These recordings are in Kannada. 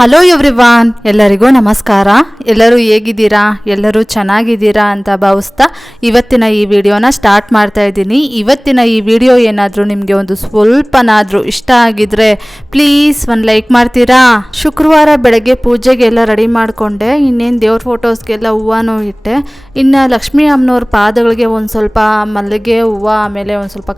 ಹಲೋ ಎವ್ರಿವಾನ್ ಎಲ್ಲರಿಗೂ ನಮಸ್ಕಾರ. ಎಲ್ಲರೂ ಹೇಗಿದ್ದೀರಾ? ಎಲ್ಲರೂ ಚೆನ್ನಾಗಿದ್ದೀರಾ ಅಂತ ಭಾವಿಸ್ತಾ ಇವತ್ತಿನ ಈ ವಿಡಿಯೋನ ಸ್ಟಾರ್ಟ್ ಮಾಡ್ತಾ ಇದ್ದೀನಿ. ಇವತ್ತಿನ ಈ ವಿಡಿಯೋ ಏನಾದರೂ ನಿಮಗೆ ಒಂದು ಸ್ವಲ್ಪನಾದರೂ ಇಷ್ಟ ಆಗಿದ್ರೆ ಪ್ಲೀಸ್ ಒಂದು ಲೈಕ್ ಮಾಡ್ತೀರಾ? ಶುಕ್ರವಾರ ಬೆಳಗ್ಗೆ ಪೂಜೆಗೆಲ್ಲ ರೆಡಿ ಮಾಡಿಕೊಂಡೆ. ಇನ್ನೇನು ದೇವ್ರ ಫೋಟೋಸ್ಗೆಲ್ಲ ಹೂವನೂ ಇಟ್ಟೆ. ಇನ್ನು ಲಕ್ಷ್ಮೀ ಅಮ್ಮನವ್ರ ಪಾದಗಳಿಗೆ ಒಂದು ಸ್ವಲ್ಪ ಮಲ್ಲಿಗೆ ಹೂವು, ಆಮೇಲೆ ಒಂದು ಸ್ವಲ್ಪ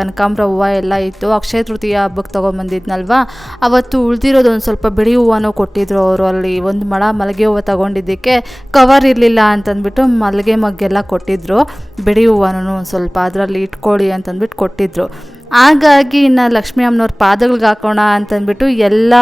ಕನಕಾಂಬ್ರ ಹೂವು ಎಲ್ಲ ಇತ್ತು. ಅಕ್ಷಯ ತೃತೀಯ ಹಬ್ಬಕ್ಕೆ ತೊಗೊಂಬಂದಿದ್ನಲ್ವಾ? ಅವತ್ತು ಉಳಿದಿರೋದು ಒಂದು ಸ್ವಲ್ಪ ಬಿಳಿ ಹೂವನೂ ಕೊಟ್ಟಿದ್ರು ಅವರು ಅಲ್ಲಿ ಒಂದು ಮಳ ಮಲ್ಲಿಗೆ ಹೂವು ತಗೊಂಡಿದ್ದಕ್ಕೆ ಕವರ್ ಇರಲಿಲ್ಲ ಅಂತಂದ್ಬಿಟ್ಟು ಮಲ್ಲಿಗೆ ಮಗ್ಗೆಲ್ಲ ಕೊಟ್ಟಿದ್ದರು ಬಿಡಿ ಹೂವನೂ ಒಂದು ಸ್ವಲ್ಪ ಅದರಲ್ಲಿ ಇಟ್ಕೊಳ್ಳಿ ಅಂತಂದ್ಬಿಟ್ಟು ಕೊಟ್ಟಿದ್ರು. ಹಾಗಾಗಿ ಇನ್ನು ಲಕ್ಷ್ಮೀ ಅಮ್ಮನವ್ರ ಪಾದಗಳಿಗೆ ಹಾಕೋಣ ಅಂತಂದ್ಬಿಟ್ಟು ಎಲ್ಲ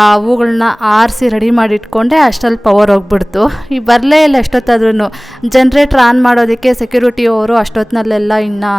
ಆ ಹೂಗಳನ್ನ ಆರಿಸಿ ರೆಡಿ ಮಾಡಿ ಇಟ್ಕೊಂಡೆ ಅಷ್ಟಲ್ಲಿ ಪವರ್ ಹೋಗ್ಬಿಡ್ತು. ಈ ಬರಲೇ ಇಲ್ಲ ಎಷ್ಟೊತ್ತಾದ್ರೂ ಜನ್ರೇಟ್ರ್ ಆನ್ ಮಾಡೋದಕ್ಕೆ ಸೆಕ್ಯೂರಿಟಿ ಅವರು ಅಷ್ಟೊತ್ತಿನಲ್ಲೆಲ್ಲ ಇನ್ನು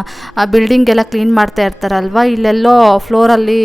ಬಿಲ್ಡಿಂಗ್ ಎಲ್ಲ ಕ್ಲೀನ್ ಮಾಡ್ತಾ ಇರ್ತಾರಲ್ವಾ? ಇಲ್ಲೆಲ್ಲೋ ಫ್ಲೋರಲ್ಲಿ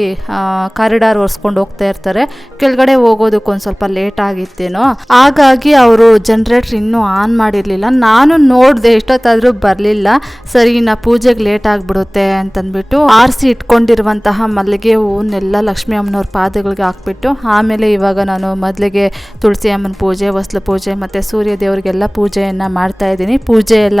ಕಾರಿಡಾರ್ ಒರೆಸ್ಕೊಂಡು ಹೋಗ್ತಾ ಇರ್ತಾರೆ. ಕೆಳಗಡೆ ಹೋಗೋದಕ್ಕೆ ಒಂದು ಸ್ವಲ್ಪ ಲೇಟ್ ಆಗಿತ್ತೇನೋ. ಹಾಗಾಗಿ ಅವರು ಜನ್ರೇಟ್ರ್ ಇನ್ನೂ ಆನ್ ಮಾಡಿರಲಿಲ್ಲ. ನಾನು ನೋಡಿದೆ ಎಷ್ಟೊತ್ತಾದರೂ ಬರಲಿಲ್ಲ. ಸರಿ ನಾ ಪೂಜೆಗೆ ಲೇಟ್ ಆಗಿಬಿಡುತ್ತೆ ಅಂತಂದ್ಬಿಟ್ಟು ಆರಿಸಿ ಇಟ್ಕೊಂಡಿರುವಂತಹ ಮಲ್ಲಿಗೆ ಹೂವನ್ನೆಲ್ಲ ಲಕ್ಷ್ಮೀ ಅಮ್ಮನವ್ರ ಪಾದಗಳಿಗೆ ಹಾಕ್ಬಿಟ್ಟು, ಆಮೇಲೆ ಇವಾಗ ನಾನು ಮೊದಲಿಗೆ ತುಳಸಿ ಅಮ್ಮನ ಪೂಜೆ, ಹೊಸ್ಲು ಪೂಜೆ ಮತ್ತು ಸೂರ್ಯ ದೇವರಿಗೆಲ್ಲ ಪೂಜೆಯನ್ನು ಮಾಡ್ತಾ ಇದ್ದೀನಿ. ಪೂಜೆ ಎಲ್ಲ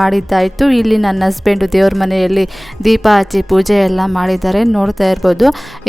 ಮಾಡಿದ್ದಾಯಿತು. ಇಲ್ಲಿ ನನ್ನ ಹಸ್ಬೆಂಡು ದೇವ್ರ ಮನೆಯಲ್ಲಿ ದೀಪ ಹಚ್ಚಿ ಪೂಜೆ ಎಲ್ಲ ಮಾಡಿದ್ದಾರೆ. ನೋಡ್ತಾ ಇರ್ಬೋದು.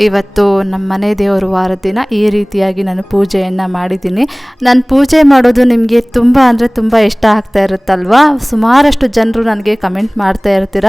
ಇವತ್ತು ನಮ್ಮ ಮನೆ ದೇವರು ವಾರದ ದಿನ ಈ ರೀತಿಯಾಗಿ ನಾನು ಪೂಜೆಯನ್ನು ಮಾಡಿದ್ದೀನಿ. ನಾನು ಪೂಜೆ ಮಾಡೋದು ನಿಮಗೆ ತುಂಬ ಅಂದರೆ ತುಂಬ ಇಷ್ಟ ಆಗ್ತಾ ಇರುತ್ತಲ್ವಾ? ಸುಮಾರಷ್ಟು ಜನರು ನನಗೆ ಕಮೆಂಟ್ ಮಾಡ್ತಾ ಇರ್ತೀರ?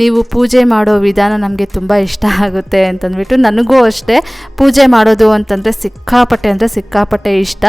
ನೀವು ಪೂಜೆ ಮಾಡೋ ವಿಧಾನ ನಮಗೆ ತುಂಬ ಇಷ್ಟ ಆಗುತ್ತೆ ಅಂತಂದ್ಬಿಟ್ಟು ನನಗೂ ಅಷ್ಟೇ ಪೂಜೆ ಮಾಡೋದು ಅಂತಂದರೆ ಸಿಕ್ಕಾಪಟ್ಟೆ ಅಂದರೆ ಸಿಕ್ಕಾಪಟ್ಟೆ ಇಷ್ಟ.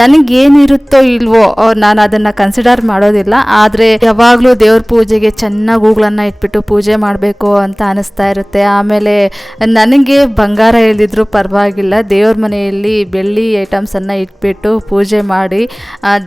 ನನಗೇನಿರುತ್ತೋ ಇಲ್ವೋ ನಾನು ಅದನ್ನು ಕನ್ಸಿಡರ್ ಮಾಡೋದಿಲ್ಲ. ಆದರೆ ಯಾವಾಗಲೂ ದೇವ್ರ ಪೂಜೆಗೆ ಚೆನ್ನಾಗಿ ಹೂಗಳನ್ನು ಇಟ್ಬಿಟ್ಟು ಪೂಜೆ ಮಾಡಬೇಕು ಅಂತ ಅನಿಸ್ತಾ ಇರುತ್ತೆ. ಆಮೇಲೆ ನನಗೆ ಬಂಗಾರ ಇಲ್ದಿದ್ರೂ ಪರವಾಗಿಲ್ಲ. ದೇವ್ರ ಮನೆಯಲ್ಲಿ ಬೆಳ್ಳಿ ಐಟಮ್ಸನ್ನು ಇಟ್ಬಿಟ್ಟು ಪೂಜೆ ಮಾಡಿ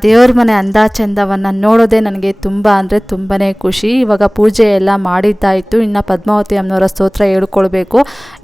ದೇವ್ರ ಮನೆ ಅಂದ ಚಂದವನ್ನು ನೋಡೋದೇ ನನಗೆ ತುಂಬ ಅಂದರೆ ತುಂಬಾ ಖುಷಿ. ಇವಾಗ ಪೂಜೆ ಎಲ್ಲ ಮಾಡಿದ್ದಾಯಿತು. ಇನ್ನು ಪದ್ಮಾವತಿ ಅಮ್ಮನವರ ಸ್ತೋತ್ರ ಹೇಳ್ಕೊಳ್ಬೇಕು.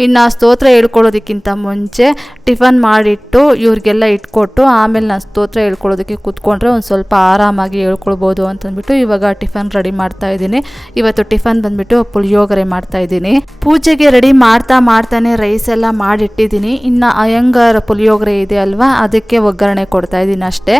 ಇನ್ನು ಸ್ತೋತ್ರ ಹೇಳ್ಕೊಳ್ಳೋದಕ್ಕಿಂತ ಮುಂಚೆ ಟಿಫನ್ ಮಾಡಿಟ್ಟು ಇವ್ರಿಗೆಲ್ಲ ಇಟ್ಕೊಟ್ಟು ಆಮೇಲೆ ನಾನು ಸ್ತೋತ್ರ ಹೇಳ್ಕೊಳ್ಳೋದಕ್ಕೆ ಕೂತ್ಕೊಂಡ್ರೆ ಒಂದು ಸ್ವಲ್ಪ ಆರಾಮಾಗಿ ಹೇಳ್ಕೊಳ್ಬೋದು ಅಂತಂದ್ಬಿಟ್ಟು ಇವಾಗ ಟಿಫನ್ ರೆಡಿ ಮಾಡ್ತಾ ಇದ್ದೀನಿ. ಇವತ್ತು ಟಿಫನ್ ಬಂದ್ಬಿಟ್ಟು ಪುಳಿಯೋಗರೆ ಮಾಡ್ತಾ ಇದ್ದೀನಿ. ಪೂಜೆಗೆ ರೆಡಿ ಮಾಡ್ತಾ ಮಾಡ್ತಾನೆ ರೈಸ್ ಎಲ್ಲ ಮಾಡಿಟ್ಟಿದ್ದೀನಿ. ಇನ್ನು ಅಯ್ಯಂಗಾರ್ ಪುಳಿಯೋಗರೆ ಇದೆ ಅಲ್ವಾ? ಅದಕ್ಕೆ ಒಗ್ಗರಣೆ ಕೊಡ್ತಾ ಇದ್ದೀನಿ ಅಷ್ಟೇ.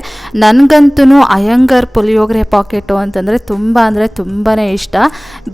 ನನಗಂತೂ ಅಯ್ಯಂಗಾರ್ ಪುಳಿಯೋಗರೆ ಪಾಕೆಟು ಅಂತಂದರೆ ತುಂಬ ಅಂದರೆ ತುಂಬಾ ಇಷ್ಟ.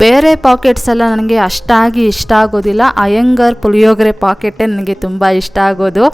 ಬೇರೆ ಪಾಕೆಟ್ಸ್ ಎಲ್ಲ ನನಗೆ ಅಷ್ಟಾಗಿ ಇಷ್ಟ ಆಗೋದಿಲ್ಲ. ಅಯ್ಯಂಗಾರ್ ಪುಳಿಯೋಗರೆ ಪಾಕೆಟೇ ನನಗೆ ತುಂಬ ಇಷ್ಟ ಆಗೋದು.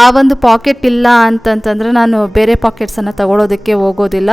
ಆ ಒಂದು ಪಾಕೆಟ್ ಇಲ್ಲ ಅಂತಂತಂದರೆ ನಾನು ಬೇರೆ ಪಾಕೆಟ್ಸನ್ನು ತಗೊಳ್ಳೋದಕ್ಕೆ ಹೋಗೋದಿಲ್ಲ.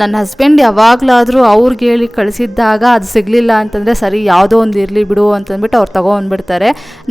ನನ್ನ ಹಸ್ಬೆಂಡ್ ಯಾವಾಗಲಾದರೂ ಅವ್ರಿಗೆ ಹೇಳಿ ಕಳಿಸಿದ್ದಾಗ ಅದು ಸಿಗಲಿಲ್ಲ ಅಂತಂದರೆ ಸರಿ ಯಾವುದೋ ಒಂದು ಇರಲಿ ಬಿಡು ಅಂತಂದ್ಬಿಟ್ಟು ಅವ್ರು ತೊಗೊಂಡ್ಬಿಡ್ತಾರೆ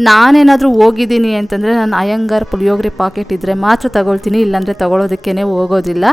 ನಾನೇನಾದರೂ ಹೋಗಿದ್ದೀನಿ ಅಂತಂದರೆ ನಾನು ಅಯ್ಯಂಗಾರ್ ಪುಳಿಯೋಗರೆ ಪಾಕೆಟ್ ಇದ್ದರೆ ಮಾತ್ರ ತಗೊಳ್ತೀನಿ, ಇಲ್ಲಾಂದರೆ ತಗೊಳ್ಳೋದಕ್ಕೇ ಹೋಗೋದಿಲ್ಲ.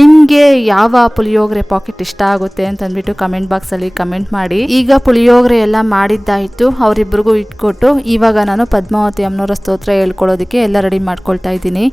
ನಿಮಗೆ ಯಾವ ಪುಳಿಯೋಗರೆ ಪಾಕೆಟ್ ಇಷ್ಟ ಆಗುತ್ತೆ ಅಂತಂದ್ಬಿಟ್ಟು ಕಮೆಂಟ್ ಬಾಕ್ಸಲ್ಲಿ ಕಮೆಂಟ್ ಮಾಡಿ. ಈಗ ಪುಳಿಯೋಗರೆ ಎಲ್ಲ ಮಾಡಿದ್ದಾಯಿತು. ಅವರಿಬ್ಬರಿಗೂ ಇಟ್ಕೊಟ್ಟು ಇವಾಗ ನಾನು ಪದ್ಮಾವತಿ ಅಮ್ಮನವರ ಸ್ತೋತ್ರ ಹೇಳ್ಕೊಳ್ಳೋದಕ್ಕೆ ಎಲ್ಲ ರೆಡಿ ಮಾಡ್ಕೊಳ್ತಾ ಇದ್ದೀನಿ.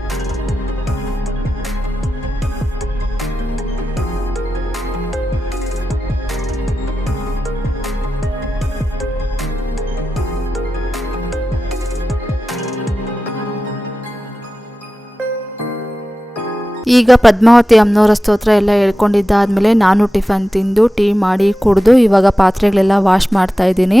ಈಗ ಪದ್ಮಾವತಿ ಅಮ್ಮನವರ ಸ್ತೋತ್ರ ಎಲ್ಲ ಹೇಳ್ಕೊಂಡಿದ್ದಾದ್ಮೇಲೆ ನಾನು ಟಿಫನ್ ತಿಂದು ಟೀ ಮಾಡಿ ಕುಡಿದು ಇವಾಗ ಪಾತ್ರೆಗಳೆಲ್ಲ ವಾಶ್ ಮಾಡ್ತಾ ಇದ್ದೀನಿ.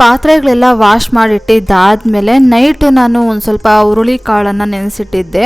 ಪಾತ್ರೆಗಳೆಲ್ಲ ವಾಶ್ ಮಾಡಿಟ್ಟಿದ್ದಾದಮೇಲೆ ನೈಟು ನಾನು ಒಂದು ಸ್ವಲ್ಪ ಹುರುಳಿ ಕಾಳನ್ನು ನೆನೆಸಿಟ್ಟಿದ್ದೆ.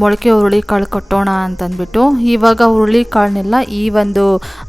ಮೊಳಕೆ ಹುರುಳಿ ಕಾಳು ಕಟ್ಟೋಣ ಅಂತಂದ್ಬಿಟ್ಟು. ಇವಾಗ ಹುರುಳಿ ಕಾಳನ್ನೆಲ್ಲ ಈ ಒಂದು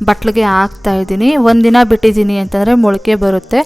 ಬಟ್ಲಿಗೆ ಹಾಕ್ತಾ ಇದ್ದೀನಿ. ಒಂದಿನ ಬಿಟ್ಟಿದ್ದೀನಿ ಅಂತಂದರೆ ಮೊಳಕೆ ಬರುತ್ತೆ.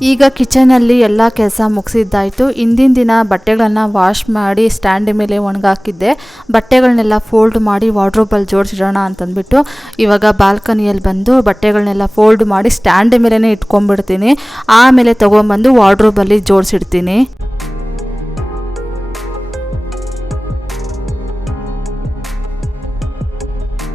ಈಗ ಕಿಚನಲ್ಲಿ ಎಲ್ಲ ಕೆಲಸ ಮುಗಿಸಿದ್ದಾಯಿತು. ಹಿಂದಿನ ದಿನ ಬಟ್ಟೆಗಳನ್ನು ವಾಶ್ ಮಾಡಿ ಸ್ಟ್ಯಾಂಡ್ ಮೇಲೆ ಒಣಗಾಕಿದ್ದೆ. ಬಟ್ಟೆಗಳನ್ನೆಲ್ಲ ಫೋಲ್ಡ್ ಮಾಡಿ ವಾರ್ಡ್ರೋಬಲ್ಲಿ ಜೋಡಿಸಿಡೋಣ ಅಂತಂದ್ಬಿಟ್ಟು ಇವಾಗ ಬಾಲ್ಕನಿಯಲ್ಲಿ ಬಂದು ಬಟ್ಟೆಗಳನ್ನೆಲ್ಲ ಫೋಲ್ಡ್ ಮಾಡಿ ಸ್ಟ್ಯಾಂಡ್ ಮೇಲೇ ಇಟ್ಕೊಂಡ್ಬಿಡ್ತೀನಿ. ಆಮೇಲೆ ತೊಗೊಂಬಂದು ವಾರ್ಡ್ರೋಬಲ್ಲಿ ಜೋಡಿಸಿಡ್ತೀನಿ.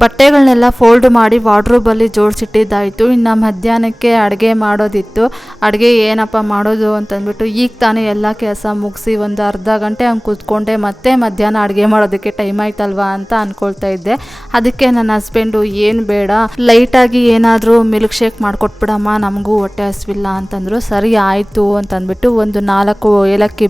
ಬಟ್ಟೆಗಳನ್ನೆಲ್ಲ ಫೋಲ್ಡ್ ಮಾಡಿ ವಾರ್ಡ್ರೋಬಲ್ಲಿ ಜೋಡಿಸಿಟ್ಟಿದ್ದಾಯಿತು. ಇನ್ನು ಮಧ್ಯಾಹ್ನಕ್ಕೆ ಅಡುಗೆ ಮಾಡೋದಿತ್ತು. ಅಡುಗೆ ಏನಪ್ಪ ಮಾಡೋದು ಅಂತಂದ್ಬಿಟ್ಟು ಈಗ ತಾನೇ ಎಲ್ಲ ಕೆಲಸ ಮುಗಿಸಿ ಒಂದು ಅರ್ಧ ಗಂಟೆ ಹಂಗೆ ಕೂತ್ಕೊಂಡೆ ಮತ್ತೆ ಮಧ್ಯಾಹ್ನ ಅಡುಗೆ ಮಾಡೋದಕ್ಕೆ ಟೈಮ್ ಆಯ್ತಲ್ವಾ ಅಂತ ಅಂದ್ಕೊಳ್ತಾ ಇದ್ದೆ. ಅದಕ್ಕೆ ನನ್ನ ಹಸ್ಬೆಂಡು ಏನು ಬೇಡ ಲೈಟಾಗಿ ಏನಾದರೂ ಮಿಲ್ಕ್ ಶೇಕ್ ಮಾಡಿಕೊಟ್ಬಿಡಮ್ಮ, ನಮಗೂ ಹೊಟ್ಟೆ ಹಸಿವಿಲ್ಲ ಅಂತಂದರು. ಸರಿ, ಆಯಿತು ಅಂತಂದ್ಬಿಟ್ಟು ಒಂದು ನಾಲ್ಕು ಏಲಕ್ಕಿ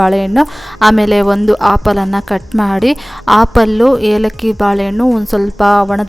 ಬಾಳೆಹಣ್ಣು, ಆಮೇಲೆ ಒಂದು ಆಪಲನ್ನು ಕಟ್ ಮಾಡಿ, ಆಪಲ್ಲು, ಏಲಕ್ಕಿ ಬಾಳೆಹಣ್ಣು, ಒಂದು ಸ್ವಲ್ಪ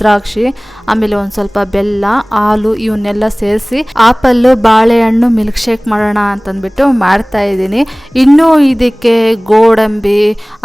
ಒಣದ್ರಾಕ್ಷಿ ಆಮೇಲೆ ಒಂದು ಸ್ವಲ್ಪ ಬೆಲ್ಲ, ಹಾಲು ಇವನ್ನೆಲ್ಲ ಸೇರಿಸಿ ಆಪಲ್ಲು, ಬಾಳೆಹಣ್ಣು ಮಿಲ್ಕ್ ಶೇಕ್ ಮಾಡೋಣ ಅಂತಂದ್ಬಿಟ್ಟು ಮಾಡ್ತಾ ಇದ್ದೀನಿ. ಇನ್ನೂ ಇದಕ್ಕೆ ಗೋಡಂಬಿ,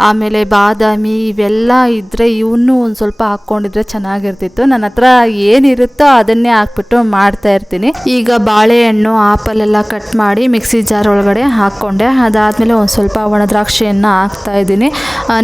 ಆಮೇಲೆ ಬಾದಾಮಿ ಇವೆಲ್ಲ ಇದ್ದರೆ ಇವನ್ನೂ ಒಂದು ಸ್ವಲ್ಪ ಹಾಕ್ಕೊಂಡಿದ್ರೆ ಚೆನ್ನಾಗಿರ್ತಿತ್ತು. ನನ್ನ ಹತ್ರ ಏನಿರುತ್ತೋ ಅದನ್ನೇ ಹಾಕ್ಬಿಟ್ಟು ಮಾಡ್ತಾ ಇರ್ತೀನಿ. ಈಗ ಬಾಳೆಹಣ್ಣು ಆಪಲ್ ಎಲ್ಲ ಕಟ್ ಮಾಡಿ ಮಿಕ್ಸಿ ಜಾರ್ ಒಳಗಡೆ ಹಾಕ್ಕೊಂಡೆ. ಅದಾದಮೇಲೆ ಒಂದು ಸ್ವಲ್ಪ ಒಣ ದ್ರಾಕ್ಷಿಯನ್ನು ಹಾಕ್ತಾ ಇದ್ದೀನಿ.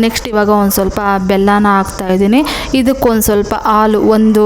ನೆಕ್ಸ್ಟ್ ಇವಾಗ ಒಂದು ಸ್ವಲ್ಪ ಬೆಲ್ಲನ ಹಾಕ್ತಾ ಇದ್ದೀನಿ. ಇದಕ್ಕೊಂದು ಸ್ವಲ್ಪ ಹಾಲು ಒಂದು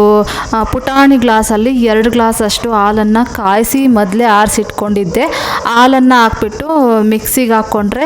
ಆ, ಪುಟಾಣಿ ಗ್ಲಾಸಲ್ಲಿ ಎರಡು ಗ್ಲಾಸ್ ಅಷ್ಟು ಹಾಲನ್ನು ಕಾಯಿಸಿ ಮೊದಲೇ ಆರಿಸಿಟ್ಕೊಂಡಿದ್ದೆ. ಹಾಲನ್ನು ಹಾಕ್ಬಿಟ್ಟು ಮಿಕ್ಸಿಗೆ ಹಾಕ್ಕೊಂಡ್ರೆ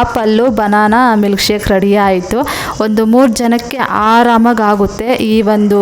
apple banana milk shake ready ಆಯಿತು. ಒಂದು ಮೂರು ಜನಕ್ಕೆ ಆರಾಮಾಗಿ ಆಗುತ್ತೆ ಈ ಒಂದು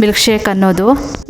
ಮಿಲ್ಕ್ ಶೇಕ್ ಅನ್ನೋದು.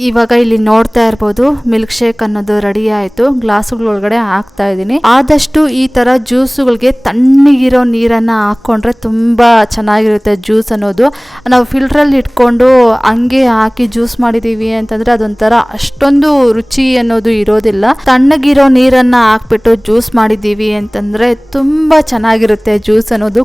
ಇವಾಗ ಇಲ್ಲಿ ನೋಡ್ತಾ ಇರ್ಬೋದು ಮಿಲ್ಕ್ ಶೇಕ್ ಅನ್ನೋದು ರೆಡಿ ಆಯಿತು. ಗ್ಲಾಸುಗಳೊಳಗಡೆ ಹಾಕ್ತಾ ಇದ್ದೀನಿ. ಆದಷ್ಟು ಈ ಥರ ಜ್ಯೂಸುಗಳಿಗೆ ತಣ್ಣಗಿರೋ ನೀರನ್ನು ಹಾಕ್ಕೊಂಡ್ರೆ ತುಂಬ ಚೆನ್ನಾಗಿರುತ್ತೆ ಜ್ಯೂಸ್ ಅನ್ನೋದು. ನಾವು ಫಿಲ್ಟ್ರಲ್ಲಿ ಇಟ್ಕೊಂಡು ಹಂಗೆ ಹಾಕಿ ಜ್ಯೂಸ್ ಮಾಡಿದ್ದೀವಿ ಅಂತಂದರೆ ಅದೊಂಥರ ಅಷ್ಟೊಂದು ರುಚಿ ಅನ್ನೋದು ಇರೋದಿಲ್ಲ. ತಣ್ಣಗಿರೋ ನೀರನ್ನು ಹಾಕ್ಬಿಟ್ಟು ಜ್ಯೂಸ್ ಮಾಡಿದ್ದೀವಿ ಅಂತಂದರೆ ತುಂಬ ಚೆನ್ನಾಗಿರುತ್ತೆ ಜ್ಯೂಸ್ ಅನ್ನೋದು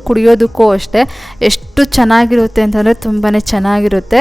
ಕುಡಿಯೋದಕ್ಕೂ ಅಷ್ಟೇ. ಎಷ್ಟು ಚೆನ್ನಾಗಿರುತ್ತೆ ಅಂತಂದರೆ ತುಂಬಾ ಚೆನ್ನಾಗಿರುತ್ತೆ.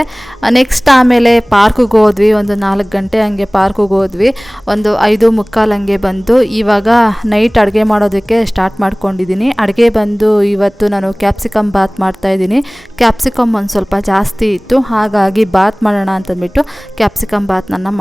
ನೆಕ್ಸ್ಟ್ ಆಮೇಲೆ ಪಾರ್ಕ್ಗೆ ಹೋದ್ವಿ. ಒಂದು ನಾಲ್ಕು ಗಂಟೆ ಹಂಗೆ ಪಾರ್ಕಿಗೆ ಹೋದ್ವಿ. ಒಂದು ಐದು ಮುಕ್ಕಾಲು ಹಂಗೆ ಬಂದು ಇವಾಗ ನೈಟ್ ಅಡುಗೆ ಮಾಡೋದಕ್ಕೆ ಸ್ಟಾರ್ಟ್ ಮಾಡ್ಕೊಂಡಿದ್ದೀನಿ ಅಡುಗೆ ಬಂದು ಇವತ್ತು ನಾನು ಕ್ಯಾಪ್ಸಿಕಮ್ ಬಾತ್ ಮಾಡ್ತಾಯಿದ್ದೀನಿ ಕ್ಯಾಪ್ಸಿಕಮ್ ಒಂದು ಸ್ವಲ್ಪ ಜಾಸ್ತಿ ಇತ್ತು. ಹಾಗಾಗಿ ಬಾತ್ ಮಾಡೋಣ ಅಂತಂದ್ಬಿಟ್ಟು ಕ್ಯಾಪ್ಸಿಕಮ್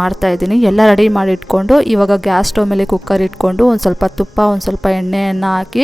ಮಾಡ್ತಾ ಇದ್ದೀನಿ. ಎಲ್ಲ ರೆಡಿ ಮಾಡಿ ಇಟ್ಕೊಂಡು, ಇವಾಗ ಗ್ಯಾಸ್ ಸ್ಟವ್ ಮೇಲೆ ಕುಕ್ಕರ್ ಇಟ್ಕೊಂಡು ಒಂದು ಸ್ವಲ್ಪ ತುಪ್ಪ, ಒಂದು ಸ್ವಲ್ಪ ಎಣ್ಣೆಯನ್ನು ಹಾಕಿ,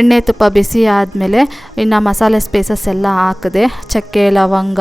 ಎಣ್ಣೆ, ತುಪ್ಪ ಬಿಸಿ ಆದಮೇಲೆ ಇನ್ನು ಮಸಾಲೆ ಸ್ಪೇಸಸ್ ಎಲ್ಲ ಹಾಕಿದೆ, ಚಕ್ಕೆ, ಲವಂಗ,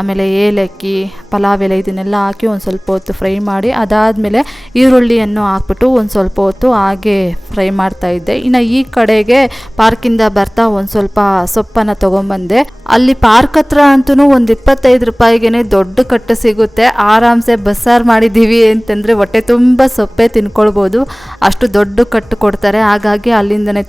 ಆಮೇಲೆ ಏಲಕ್ಕಿ, ಪಲಾವ್ ಎಲೆ ಇದನ್ನೆಲ್ಲ ಹಾಕಿ ಒಂದು ಸ್ವಲ್ಪ ಹೊತ್ತು ಫ್ರೈ ಮಾಡಿ, ಅದಾದಮೇಲೆ ಈರುಳ್ಳಿಯನ್ನು ಹಾಕ್ಬಿಟ್ಟು ಒಂದು ಸ್ವಲ್ಪ ಹೊತ್ತು ಹಾಗೆ ಫ್ರೈ ಮಾಡ್ತಾ ಇದ್ದೆ. ಇನ್ನು ಈ ಕಡೆಗೆ ಪಾರ್ಕಿಂದ ಬರ್ತಾ ಒಂದು ಸ್ವಲ್ಪ ಸೊಪ್ಪನ್ನು ತೊಗೊಂಬಂದೆ ಅಲ್ಲಿ ಪಾರ್ಕ್ ಹತ್ರ ಅಂತೂ ಒಂದು ಇಪ್ಪತ್ತೈದು ರೂಪಾಯಿಗೆ ದೊಡ್ಡ ಕಟ್ಟು ಸಿಗುತ್ತೆ. ಆರಾಮ್ಸೆ ಬಸ್ಸಾರು ಮಾಡಿದ್ದೀವಿ ಅಂತಂದರೆ ಹೊಟ್ಟೆ ತುಂಬ ಸೊಪ್ಪೆ ತಿನ್ಕೊಳ್ಬೋದು. ಅಷ್ಟು ದೊಡ್ಡ ಕಟ್ಟು ಕೊಡ್ತಾರೆ. ಹಾಗಾಗಿ ಅಲ್ಲಿಂದನೇ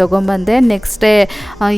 ತೊಗೊಂಬಂದೆ. ನೆಕ್ಸ್ಟ್ ಡೇ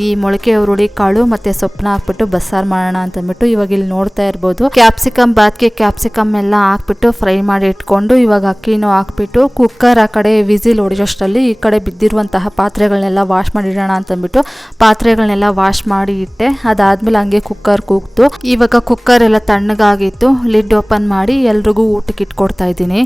ಈ ಮೊಳಕೆ ಹುರುಳಿ ಕಾಳು ಮತ್ತು ಸೊಪ್ಪನ್ನ ಹಾಕ್ಬಿಟ್ಟು ಬಸ್ಸಾರು ಮಾಡೋಣ ಅಂತಂದ್ಬಿಟ್ಟು ಇವಾಗ ಇಲ್ಲಿ ನೋಡ್ತಾ ಇರ್ಬೋದು. ಕ್ಯಾಪ್ಸಿಕಮ್, ಬಾತ್ಗೆ ಕ್ಯಾಪ್ಸಿಕಮ್ ಎಲ್ಲ ಹಾಕ್ಬಿಟ್ಟು ಫ್ರೈ ಮಾಡಿ ಇಟ್ಕೊಂಡು ಇವಾಗ ಅಕ್ಕಿನೂ ಹಾಕ್ಬಿಟ್ಟು ಕುಕ್ಕರ್ ಆ ಕಡೆ ವಿಸಿಲ್ ಹೊಡೆಯೋಷ್ಟರಲ್ಲಿ ಈ ಕಡೆ ಬಿದ್ದಿರುವಂತಹ ಪಾತ್ರೆಗಳನ್ನೆಲ್ಲ ವಾಶ್ ಮಾಡಿಡೋಣ ಅಂತಂದ್ಬಿಟ್ಟು ಪಾತ್ರೆಗಳನ್ನೆಲ್ಲ ವಾಶ್ ಮಾಡಿ ಇಟ್ಟೆ. ಅದಾದ್ಮೇಲೆ ಹಂಗೆ ಕುಕ್ಕರ್ ಕೂಗ್ತು. ಇವಾಗ ಕುಕ್ಕರ್ ಎಲ್ಲ ತಣ್ಣಗಾಗಿತ್ತು. ಲಿಡ್ ಓಪನ್ ಮಾಡಿ ಎಲ್ರಿಗೂ ಊಟಕ್ಕೆ ಇಟ್ಕೊಡ್ತಾ ಇದ್ದೀನಿ.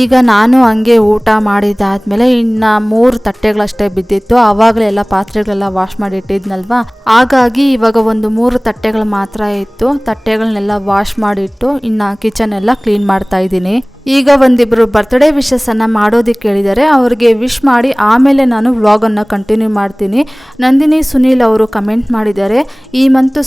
ಈಗ ನಾನು ಹಂಗೆ ಊಟ ಮಾಡಿದಾದ್ಮೇಲೆ ಇನ್ನು ಮೂರು ತಟ್ಟೆಗಳಷ್ಟೇ ಬಿದ್ದಿತ್ತು. ಆವಾಗಲೇ ಎಲ್ಲ ಪಾತ್ರೆಗಳೆಲ್ಲ ವಾಶ್ ಮಾಡಿ ಇಟ್ಟಿದ್ನಲ್ವಾ? ಹಾಗಾಗಿ ಇವಾಗ ಒಂದು ಮೂರು ತಟ್ಟೆಗಳು ಮಾತ್ರ ಇತ್ತು. ತಟ್ಟೆಗಳನ್ನೆಲ್ಲ ವಾಶ್ ಮಾಡಿಟ್ಟು ಇನ್ನು ಕಿಚನ್ ಎಲ್ಲ ಕ್ಲೀನ್ ಮಾಡ್ತಾ ಇದ್ದೀನಿ. ಈಗ ಒಂದಿಬ್ಬರು ಬರ್ತ್ಡೇ ವಿಶಸ್ಸನ್ನು ಮಾಡೋದಕ್ಕೆ ಹೇಳಿದ್ದಾರೆ ಅವ್ರಿಗೆ ವಿಶ್ ಮಾಡಿ ಆಮೇಲೆ ನಾನು ವ್ಲಾಗನ್ನು ಕಂಟಿನ್ಯೂ ಮಾಡ್ತೀನಿ. ನಂದಿನಿ, ಸುನೀಲ್ ಅವರು ಕಮೆಂಟ್ ಮಾಡಿದ್ದಾರೆ, ಈ ಮಂತು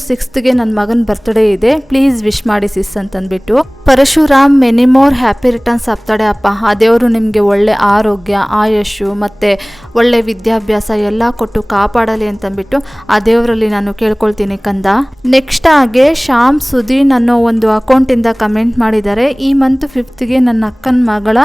ಸಿಕ್ಸ್ತ್ಗೆ ನನ್ನ ಮಗನ ಬರ್ತ್ಡೇ ಇದೆ ಪ್ಲೀಸ್ ವಿಶ್ ಮಾಡಿ ಸಿಸ್ ಅಂತಂದ್ಬಿಟ್ಟು. ಪರಶುರಾಮ್ ಮೆನಿಮೋರ್ ಹ್ಯಾಪಿ ರಿಟರ್ನ್ಸ್ ಆಗ್ತಾಳೆ ಅಪ್ಪ. ಆ ದೇವರು ನಿಮಗೆ ಒಳ್ಳೆ ಆರೋಗ್ಯ, ಆಯಸ್ಸು ಮತ್ತು ಒಳ್ಳೆ ವಿದ್ಯಾಭ್ಯಾಸ ಎಲ್ಲ ಕೊಟ್ಟು ಕಾಪಾಡಲಿ ಅಂತಂದ್ಬಿಟ್ಟು ಆ ದೇವರಲ್ಲಿ ನಾನು ಕೇಳ್ಕೊಳ್ತೀನಿ ಕಂದ. ನೆಕ್ಸ್ಟ್ ಹಾಗೆ ಶ್ಯಾಮ್ ಸುದೀನ್ ಅನ್ನೋ ಒಂದು ಅಕೌಂಟಿಂದ ಕಮೆಂಟ್ ಮಾಡಿದ್ದಾರೆ. ಈ ಮಂತ್ ಫಿಫ್ತ್ಗೆ ನನ್ನ ಅಕ್ಕನ ಮಗಳ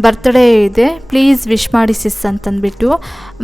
ಬರ್ತ್ಡೇ ಇದೆ. ಪ್ಲೀಸ್ ವಿಶ್ ಮಾಡಿ ಸಿಸ್ ಅಂತಂದ್ಬಿಟ್ಟು.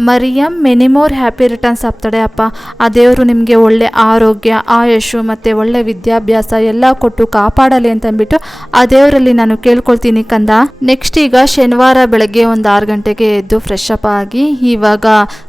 ಮರಿಯಂ ಮೆನಿಮೋರ್ ಹ್ಯಾಪಿ ರಿಟರ್ನ್ಸ್ ಆಗ್ತಾಳೆ ಅಪ್ಪ. ಆ ದೇವರು ನಿಮಗೆ ಒಳ್ಳೆ ಆರೋಗ್ಯ ಆಯುಷು ಮತ್ತು ಒಳ್ಳೆ ವಿದ್ಯಾಭ್ಯಾಸ ಎಲ್ಲ ಕೊಟ್ಟು ಕಾಪಾಡಲಿ ಅಂತಂದ್ಬಿಟ್ಟು ಆ ದೇವರಲ್ಲಿ ನಾನು ಕೇಳ್ಕೊಳ್ತೀನಿ ಕಂದ. ನೆಕ್ಸ್ಟ್ ಈಗ ಶನಿವಾರ ಬೆಳಗ್ಗೆ ಒಂದು ಆರು ಗಂಟೆಗೆ ಎದ್ದು ಫ್ರೆಶ್ ಅಪ್ ಆಗಿ ಇವಾಗ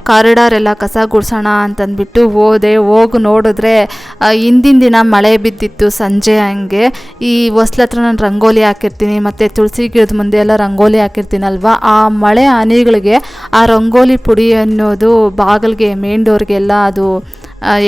ಕಾರಿಡಾರ್ ಎಲ್ಲ ಕಸ ಗುಡ್ಸೋಣ ಅಂತಂದ್ಬಿಟ್ಟು ಹೋದೆ. ಹೋಗಿ ನೋಡಿದ್ರೆ ಹಿಂದಿನ ದಿನ ಮಳೆ ಬಿದ್ದಿತ್ತು ಸಂಜೆ ಹಂಗೆ. ಈ ಹತ್ರ ನಾನು ರಂಗೋಲಿ ಹಾಕಿರ್ತೀನಿ, ಮತ್ತು ತುಳಸಿ ಗಿಡದ ಮುಂದೆ ಎಲ್ಲ ರಂಗೋಲಿ ಹಾಕಿರ್ತೀನಲ್ವ? ಆ ಮಳೆ ಹನಿಗಳಿಗೆ ಆ ರಂಗೋಲಿ ಪುಡಿ ಅನ್ನೋದು ಬಾಗಿಲಿಗೆ ಮೇನ್ ಡೋರ್ಗೆಲ್ಲ ಅದು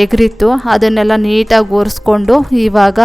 ಎಗರಿತ್ತು. ಅದನ್ನೆಲ್ಲ ನೀಟಾಗಿ ಒರೆಸ್ಕೊಂಡು ಇವಾಗ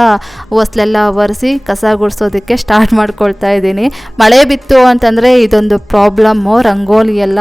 ಹೊಸ್ಲೆಲ್ಲ ಒರೆಸಿ ಕಸ ಗುಡಿಸೋದಕ್ಕೆ ಸ್ಟಾರ್ಟ್ ಮಾಡ್ಕೊಳ್ತಾ ಇದ್ದೀನಿ. ಮಳೆ ಬಿತ್ತು ಅಂತಂದರೆ ಇದೊಂದು ಪ್ರಾಬ್ಲಮ್ಮು ರಂಗೋಲಿ ಎಲ್ಲ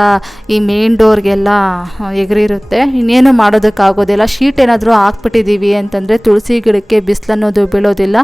ಈ ಮೇನ್ ಡೋರ್ಗೆಲ್ಲ ಎಗರಿರುತ್ತೆ. ಇನ್ನೇನು ಮಾಡೋದಕ್ಕಾಗೋದಿಲ್ಲ. ಶೀಟ್ ಏನಾದರೂ ಹಾಕ್ಬಿಟ್ಟಿದ್ದೀವಿ ಅಂತಂದರೆ ತುಳಸಿ ಗಿಡಕ್ಕೆ ಬಿಸಿಲನ್ನೋದು ಬೀಳೋದಿಲ್ಲ.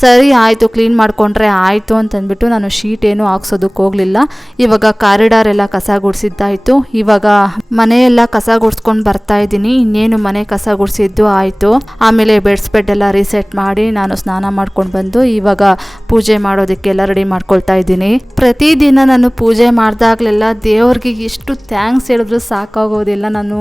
ಸರಿ, ಆಯಿತು ಕ್ಲೀನ್ ಮಾಡಿಕೊಂಡ್ರೆ ಆಯಿತು ಅಂತಂದ್ಬಿಟ್ಟು ನಾನು ಶೀಟ್ ಏನು ಹಾಕ್ಸೋದಕ್ಕೆ ಹೋಗಲಿಲ್ಲ. ಇವಾಗ ಕಾರಿಡಾರ್ ಎಲ್ಲ ಕಸ ಗುಡಿಸಿದ್ದಾಯಿತು. ಇವಾಗ ಮನೆಯೆಲ್ಲ ಕಸ ಗುಡಿಸ್ಕೊಂಡು ಬರ್ತಾ ಇದ್ದೀನಿ. ಇನ್ನೇನು ಮನೆ ಕಸ ಗುಡಿಸಿದ್ದು ಆಯಿತು. ಆಮೇಲೆ ಬೆಡ್ಸ್ ಬೆಡ್ ಎಲ್ಲ ರೀಸೆಟ್ ಮಾಡಿ ನಾನು ಸ್ನಾನ ಮಾಡ್ಕೊಂಡು ಬಂದು ಇವಾಗ ಪೂಜೆ ಮಾಡೋದಕ್ಕೆಲ್ಲ ರೆಡಿ ಮಾಡ್ಕೊಳ್ತಾ ಇದ್ದೀನಿ. ಪ್ರತಿದಿನ ನಾನು ಪೂಜೆ ಮಾಡಿದಾಗಲೆಲ್ಲ ದೇವ್ರಿಗೆ ಎಷ್ಟು ಥ್ಯಾಂಕ್ಸ್ ಹೇಳಿದ್ರು ಸಾಕಾಗೋದಿಲ್ಲ. ನಾನು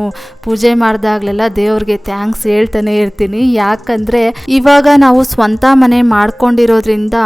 ಪೂಜೆ ಮಾಡಿದಾಗಲೆಲ್ಲ ದೇವ್ರಿಗೆ ಥ್ಯಾಂಕ್ಸ್ ಹೇಳ್ತಾನೆ ಇರ್ತೀನಿ. ಯಾಕಂದರೆ ಇವಾಗ ನಾವು ಸ್ವಂತ ಮನೆ ಮಾಡ್ಕೊಂಡಿರೋದ್ರಿಂದ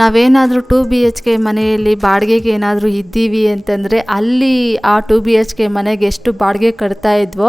ನಾವೇನಾದರೂ ಟು ಬಿ ಎಚ್ ಕೆ ಮನೆಯಲ್ಲಿ ಬಾಡಿಗೆಗೆ ಏನಾದರೂ ಇದ್ದೀವಿ ಅಂತಂದರೆ ಅಲ್ಲಿ ಆ ಟು ಬಿ ಎಚ್ ಕೆ ಮನೆಗೆ ಎಷ್ಟು ಬಾಡಿಗೆ ಕಟ್ತಾ ಇದ್ವೋ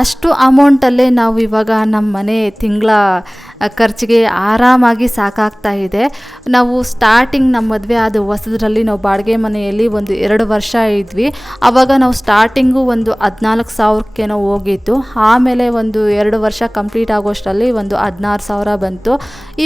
ಅಷ್ಟು ಅಮೌಂಟಲ್ಲೇ ನಾವು ಇವಾಗ ನಮ್ಮ ಮನೆ ತಿಂಗಳ ಖರ್ಚಿಗೆ ಆರಾಮಾಗಿ ಸಾಕಾಗ್ತಾ ಇದೆ. ನಾವು ಸ್ಟಾರ್ಟಿಂಗ್ ನಮ್ಮ ಮದುವೆ ಆದ ಹೊಸದ್ರಲ್ಲಿ ನಾವು ಬಾಡಿಗೆ ಮನೆಯಲ್ಲಿ ಒಂದು ಎರಡು ವರ್ಷ ಇದ್ವಿ. ಆವಾಗ ನಾವು ಸ್ಟಾರ್ಟಿಂಗು ಒಂದು ಹದಿನಾಲ್ಕು ಸಾವಿರಕ್ಕೇನೋ ಹೋಗಿತ್ತು. ಆಮೇಲೆ ಒಂದು ಎರಡು ವರ್ಷ ಕಂಪ್ಲೀಟ್ ಆಗೋಷ್ಟರಲ್ಲಿ ಒಂದು ಹದಿನಾರು ಸಾವಿರ ಬಂತು.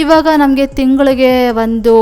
ಇವಾಗ ನಮಗೆ ತಿಂಗಳಿಗೆ ಒಂದು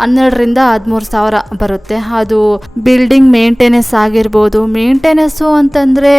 ಹನ್ನೆರಡರಿಂದ ಹದಿಮೂರು ಸಾವಿರ ಬರುತ್ತೆ. ಅದು ಬಿಲ್ಡಿಂಗ್ ಮೇಂಟೆನೆನ್ಸ್ ಆಗಿರ್ಬೋದು. ಮೇಂಟೆನೆನ್ಸು ಅಂತಂದರೆ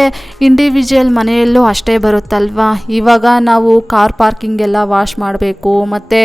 ಇಂಡಿವಿಜುವಲ್ ಮನೆಯಲ್ಲೂ ಅಷ್ಟೇ ಬರುತ್ತಲ್ವಾ? ಇವಾಗ ನಾವು ಕಾರ್ ಪಾರ್ಕಿಂಗ್ ಎಲ್ಲ ವಾಶ್ ಮಾಡಬೇಕು, ಮತ್ತು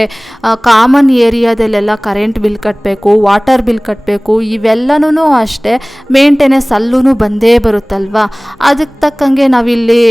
ಕಾಮನ್ ಏರಿಯಾದಲ್ಲೆಲ್ಲ ಕರೆಂಟ್ ಬಿಲ್ ಕಟ್ಟಬೇಕು ವಾಟರ್ ಬಿಲ್ ಕಟ್ಟಬೇಕು ಇವೆಲ್ಲನೂ ಅಷ್ಟೇ ಮೇಂಟೆನೆನ್ಸ್ ಅಲ್ಲೂ ಬಂದೇ ಬರುತ್ತಲ್ವಾ? ಅದಕ್ಕೆ ತಕ್ಕಂಗೆ ನಾವಿಲ್ಲಿ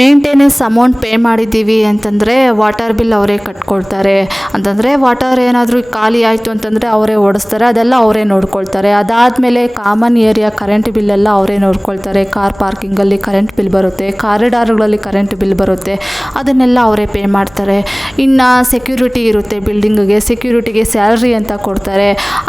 ಮೇಂಟೆನೆನ್ಸ್ ಅಮೌಂಟ್ ಪೇ ಮಾಡಿದ್ದೀವಿ ಅಂತಂದರೆ ವಾಟರ್ ಬಿಲ್ ಅವರೇ ಕಟ್ಕೊಳ್ತಾರೆ ಅಂತಂದರೆ ವಾಟರ್ ಏನಾದರೂ ಖಾಲಿ ಆಯಿತು ಅಂತಂದರೆ ಅವರೇ ಓಡಿಸ್ತಾರೆ, ಅದೆಲ್ಲ ಅವರೇ ನೋಡ್ಕೊಳ್ತಾರೆ. ಅದಾದಮೇಲೆ ಕಾಮನ್ ಏರಿಯಾ ಕರೆಂಟ್ ಬಿಲ್ಲೆಲ್ಲ ಅವರೇ ನೋಡ್ಕೊಳ್ತಾರೆ. ಕಾರ್ ಪಾರ್ಕಿಂಗಲ್ಲಿ ಕರೆಂಟ್ ಬಿಲ್ ಬರುತ್ತೆ ಕಾರಿಡಾರ್ಗಳಲ್ಲಿ ಕರೆಂಟ್ ಬಿಲ್ ಬರುತ್ತೆ, ಅದನ್ನೆಲ್ಲ ಅವರೇ ಪೇ ಮಾಡ್ತಾರೆ. ಇನ್ನು ಸೆಕ್ಯೂರಿಟಿ ಇರುತ್ತೆ ಬಿಲ್ಡಿಂಗಿಗೆ ಸೆಕ್ಯೂರಿಟಿಗೆ ಸ್ಯಾಲ್ರಿ ಅಂತ ಕೊಡ್ತಾರೆ.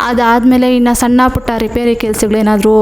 ಅದಾದಮೇಲೆ ಇನ್ನು ಸಣ್ಣ ಪುಟ್ಟ ರಿಪೇರಿ ಕೆಲಸಗಳೇನಾದರೂ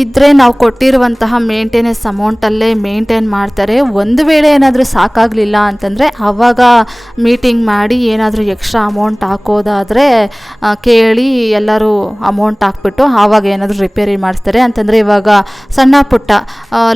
ಇದ್ದರೆ ನಾವು ಕೊಟ್ಟಿರುವಂತಹ ಮೇಂಟೆನೆನ್ಸ್ ಅಮೌಂಟಲ್ಲೇ ಮೇಂಟೈನ್ ಮಾಡ್ತಾರೆ. ಒಂದು ವೇಳೆ ಏನಾದರೂ ಸಾಕಾಗಲಿಲ್ಲ ಅಂತಂದರೆ ಆವಾಗ ಮೀಟಿಂಗ್ ಮಾಡಿ ಏನಾದರೂ ಎಕ್ಸ್ಟ್ರಾ ಅಮೌಂಟ್ ಹಾಕೋದಾದರೆ ಕೇಳಿ ಎಲ್ಲರೂ ಅಮೌಂಟ್ ಹಾಕ್ಬಿಟ್ಟು ಆವಾಗ ಏನಾದರೂ ರಿಪೇರಿ ಮಾಡಿಸ್ತಾರೆ? ಅಂತಂದರೆ ಇವಾಗ ಸಣ್ಣ ಪುಟ್ಟ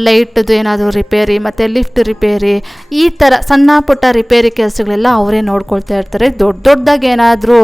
ಲೈಟ್ದು ಏನಾದರೂ ರಿಪೇರಿ ಮತ್ತು ಲಿಫ್ಟ್ ರಿಪೇರಿ ಈ ಥರ ಸಣ್ಣ ಪುಟ್ಟ ರಿಪೇರಿ ಕೆಲಸಗಳೆಲ್ಲ ಅವರೇ ನೋಡ್ಕೊಳ್ತಾ ಇರ್ತಾರೆ. ದೊಡ್ಡ ದೊಡ್ಡದಾಗಿ ಏನಾದರೂ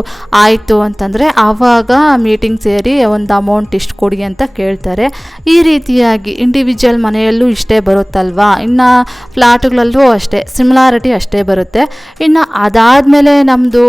ಆಯಿತು ಅಂತಂದರೆ ಆವಾಗ ಮೀಟಿಂಗ್ ಸೇರಿ ಒಂದು ಅಮೌಂಟ್ ಇಷ್ಟು ಕೊಡಿ ಅಂತ ಕೇಳ್ತಾರೆ. ಈ ರೀತಿಯಾಗಿ ಇಂಡಿವಿಜುವಲ್ ಮನೆಯಲ್ಲೂ ಇಷ್ಟೇ ಬರುತ್ತಲ್ವಾ? ಇನ್ನು ಫ್ಲಾಟ್ಗಳಲ್ಲೂ ಅಷ್ಟೇ ಸಿಮಿಲಾರಿಟಿ ಅಷ್ಟೇ ಬರುತ್ತೆ. ಇನ್ನು ಅದಾದಮೇಲೆ ನಮ್ಮದು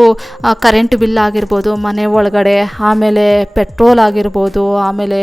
ಕರೆಂಟ್ ಬಿಲ್ ಆಗಿರ್ಬೋದು, ಮನೆ ಒಳಗಡೆ ಆಮೇಲೆ ಪೆಟ್ರೋಲ್ ಆಗಿರ್ಬೋದು ಆಮೇಲೆ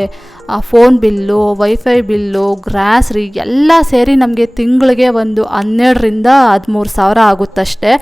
phone bill wifi bill grocery ಎಲ್ಲ ಸೇರಿ ನಮಗೆ ತಿಂಗಳಿಗೆ ಒಂದು ಹನ್ನೆರಡರಿಂದ ಹದಿಮೂರು ಸಾವಿರ ಆಗುತ್ತಷ್ಟೆ.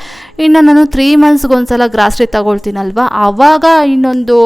ಇನ್ನು ನಾನು ತ್ರೀ ಮಂತ್ಸ್ಗೆ ಒಂದ್ಸಲ ಗ್ರಾಸ್ರಿ ತಗೊಳ್ತೀನಲ್ವ? ಆವಾಗ ಇನ್ನೊಂದು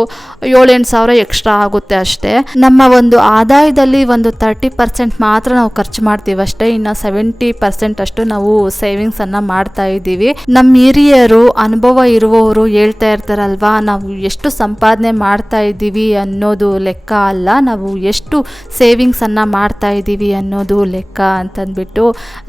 ಏಳೆಂಟು ಸಾವಿರ ಎಕ್ಸ್ಟ್ರಾ ಆಗುತ್ತೆ ಅಷ್ಟೇ. ನಮ್ಮ ಒಂದು ಆದಾಯದಲ್ಲಿ ಒಂದು ತರ್ಟಿ ಪರ್ಸೆಂಟ್ ಮಾತ್ರ ನಾವು ಖರ್ಚು ಮಾಡ್ತೀವಿ ಅಷ್ಟೇ. ಇನ್ನು ಸೆವೆಂಟಿ ಪರ್ಸೆಂಟ್ ಅಷ್ಟು ನಾವು ಸೇವಿಂಗ್ಸನ್ನು ಮಾಡ್ತಾ ಇದ್ದೀವಿ. ನಮ್ಮ ಹಿರಿಯರು, ಅನುಭವ ಇರುವವರು ಹೇಳ್ತಾ ಇರ್ತಾರಲ್ವಾ, ನಾವು ಎಷ್ಟು ಸಂಪಾದನೆ ಮಾಡ್ತಾ ಇದ್ದೀವಿ ಅನ್ನೋದು ಲೆಕ್ಕ ಅಲ್ಲ. ನಾವು ಎಷ್ಟು ಸೇವಿಂಗ್ಸನ್ನು ಮಾಡ್ತಾ ಇದ್ದೀವಿ ಅನ್ನೋದು ಲೆಕ್ಕ ಅಂತಂದ್ಬಿಟ್ಟು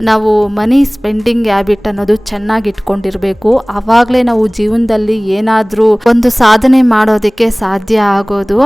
ನಾವು ಮನಿ ಸ್ಪೆಂಡಿಂಗ್ ಹ್ಯಾಬಿಟ್ ಅನ್ನೋದು ಚೆನ್ನಾಗಿ ಇಟ್ಕೊಂಡಿರಬೇಕು. ಆವಾಗಲೇ ನಾವು ಜೀವನದಲ್ಲಿ ಏನಾದರೂ ಒಂದು ಸಾಧನೆ ಮಾಡೋದಕ್ಕೆ ಸಾಧ್ಯ ಆಗೋದು.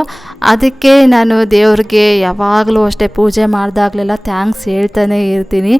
ಅದಕ್ಕೆ ನಾನು ದೇವ್ರಿಗೆ ಯಾವಾಗಲೂ ಅಷ್ಟೇ ಪೂಜೆ ಮಾಡಿದಾಗಲೆಲ್ಲ ಥ್ಯಾಂಕ್ಸ್ ಹೇಳ್ತಾನೆ ಇರ್ತೀನಿ.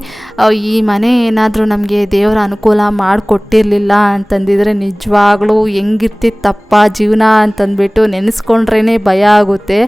ಈ ಮನೆ ಏನಾದರೂ ನಮಗೆ ದೇವರ ಅನುಕೂಲ ಮಾಡಿಕೊಟ್ಟಿರಲಿಲ್ಲ ಅಂತಂದಿದ್ರೆ ನಿಜವಾಗ್ಲೂ ಹೆಂಗಿರ್ತಿತ್ತಪ್ಪ ಜೀವನ ಅಂತಂದ್ಬಿಟ್ಟು ನೆನೆಸ್ಕೊಂಡ್ರೇ ಭಯ ಆಗುತ್ತೆ.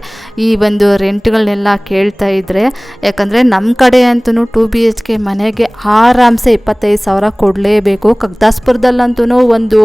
ಈ ಒಂದು ರೆಂಟ್ಗಳನ್ನೆಲ್ಲ ಕೇಳ್ತಾ ಇದ್ದರೆ ಯಾಕಂದರೆ ನಮ್ಮ ಕಡೆ ಅಂತೂ ಟು ಬಿ ಎಚ್ ಕೆ ಮನೆಗೆ ಆರಾಮ್ಸೆ ಇಪ್ಪತ್ತೈದು ಸಾವಿರ ಕೊಡಲೇಬೇಕು. ಕಗ್ದಾಸ್ಪುರದಲ್ಲಂತೂ ಒಂದು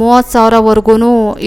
ಮೂವತ್ತು ಸಾವಿರವರೆಗೂ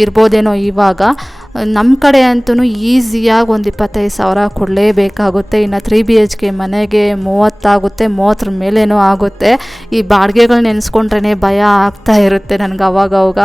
ಇರ್ಬೋದೇನೋ ಇವಾಗ. ನಮ್ಮ ಕಡೆ ಅಂತೂ ಈಸಿಯಾಗಿ ಒಂದು ಇಪ್ಪತ್ತೈದು ಸಾವಿರ ಕೊಡಲೇಬೇಕಾಗುತ್ತೆ. ಇನ್ನು ತ್ರೀ ಬಿ ಎಚ್ ಕೆ ಮನೆಗೆ ಮೂವತ್ತಾಗುತ್ತೆ, ಮೂವತ್ತರ ಮೇಲೇನೂ ಆಗುತ್ತೆ. ಈ ಬಾಡಿಗೆಗಳು ನೆನೆಸ್ಕೊಂಡ್ರೇ ಭಯ ಆಗ್ತಾ ಇರುತ್ತೆ ನನಗೆ ಅವಾಗ ಅವಾಗ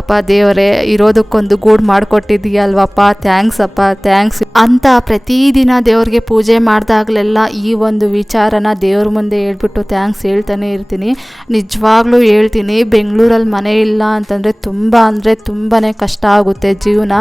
ಅಪ್ಪ ದೇವರೇ, ಇರೋದಕ್ಕೊಂದು ಗೂಡು ಮಾಡಿಕೊಟ್ಟಿದ್ದೀಯಲ್ವಪ್ಪ, ಥ್ಯಾಂಕ್ಸ್ ಅಪ್ಪ, ಥ್ಯಾಂಕ್ಸ್. ಅಂತ ಪ್ರತಿದಿನ ದೇವ್ರಿಗೆ ಪೂಜೆ ಮಾಡಿದಾಗಲೆಲ್ಲ ಈ ಒಂದು ವಿಚಾರನ ದೇವ್ರ ಮುಂದೆ ಹೇಳ್ಬಿಟ್ಟು ಥ್ಯಾಂಕ್ಸ್ ಹೇಳ್ತಾನೆ ಇರ್ತೀನಿ. ನಿಜವಾಗ್ಲೂ ಹೇಳ್ತೀನಿ ಬೆಂಗಳೂರಲ್ಲಿ ಮನೆ ಇಲ್ಲ ಅಂತಂದರೆ ತುಂಬ ಅಂದರೆ ತುಂಬಾ ಕಷ್ಟ ಆಗುತ್ತೆ ಜೀವನ.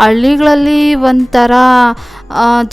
ಹಳ್ಳಿಗಳಲ್ಲಿ ಒಂಥರ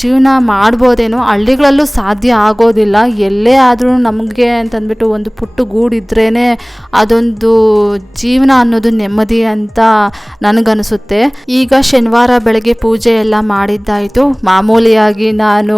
ಜೀವನ ಮಾಡ್ಬೋದೇನೋ ಹಳ್ಳಿಗಳಲ್ಲೂ ಸಾಧ್ಯ ಆಗೋದಿಲ್ಲ. ಎಲ್ಲೇ ಆದರೂ ನಮಗೆ ಅಂತಂದ್ಬಿಟ್ಟು ಒಂದು ಪುಟ್ಟು ಗೂಡಿದ್ರೇ ಅದೊಂದು ಜೀವನ ಅನ್ನೋದು ನೆಮ್ಮದಿ ಅಂತ ನನಗನ್ನಿಸುತ್ತೆ ಈಗ ಶನಿವಾರ ಬೆಳಗ್ಗೆ ಪೂಜೆ ಎಲ್ಲ ಮಾಡಿದ್ದಾಯಿತು. ಮಾಮೂಲಿಯಾಗಿ ನಾನು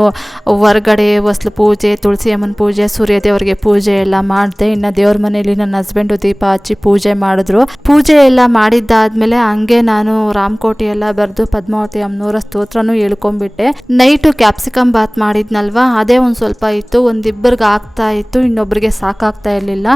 ಹೊರಗಡೆ ಹೊಸ್ಲು ಪೂಜೆ ತುಳಸಿ ಅಮ್ಮನ ಪೂಜೆ ಸೂರ್ಯ ದೇವರಿಗೆ ಪೂಜೆ ಎಲ್ಲ ಮಾಡಿದೆ. ಇನ್ನು ದೇವ್ರ ಮನೆಯಲ್ಲಿ ನನ್ನ ಹಸ್ಬೆಂಡು ದೀಪ ಹಚ್ಚಿ ಪೂಜೆ ಮಾಡಿದ್ರು. ಪೂಜೆ ಎಲ್ಲ ಮಾಡಿದ್ದಾದ್ಮೇಲೆ ಹಂಗೆ ನಾನು ರಾಮಕೋಟೆ ಎಲ್ಲ ಬರೆದು ಪದ್ಮಾವತಿ ಅಮ್ಮನವರ ಸ್ತೋತ್ರನೂ ಹೇಳ್ಕೊಂಡ್ಬಿಟ್ಟೆ. ನೈಟು ಕ್ಯಾಪ್ಸಿಕಮ್ ಬಾತ್ ಮಾಡಿದ್ನಲ್ವಾ? ಅದೇ ಒಂದು ಸ್ವಲ್ಪ ಇತ್ತು, ಒಂದಿಬ್ಬರಿಗೆ ಆಗ್ತಾ ಇತ್ತು ಇನ್ನೊಬ್ಬರಿಗೆ ಸಾಕಾಗ್ತಾ ಇರಲಿಲ್ಲ.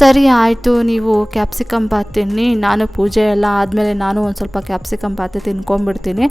ಸರಿ, ಆಯಿತು, ನೀವು ಕ್ಯಾಪ್ಸಿಕಮ್ ಬಾತ್ ತಿನ್ನಿ, ನಾನು ಪೂಜೆ ಎಲ್ಲ ಆದಮೇಲೆ ನಾನು ಒಂದು ಸ್ವಲ್ಪ ಕ್ಯಾಪ್ಸಿಕಮ್ ಬಾತ್ ತಿನ್ಕೊಂಬಿಡ್ತೀನಿ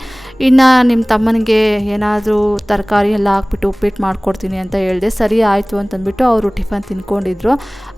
ಇನ್ನು ನಿಮ್ಮ ತಮ್ಮನಿಗೆ ಏನಾದರೂ ತರಕಾರಿ ಎಲ್ಲ ಹಾಕ್ಬಿಟ್ಟು ಉಪ್ಪಿಟ್ಟು ಮಾಡ್ಕೊಡ್ತೀನಿ ಅಂತ ಹೇಳಿದೆ. ಸರಿ, ಆಯಿತು ಅಂತಂದ್ಬಿಟ್ಟು ಅವರು ಟಿಫನ್ ತಿನ್ಕೊಂಡಿದ್ರು.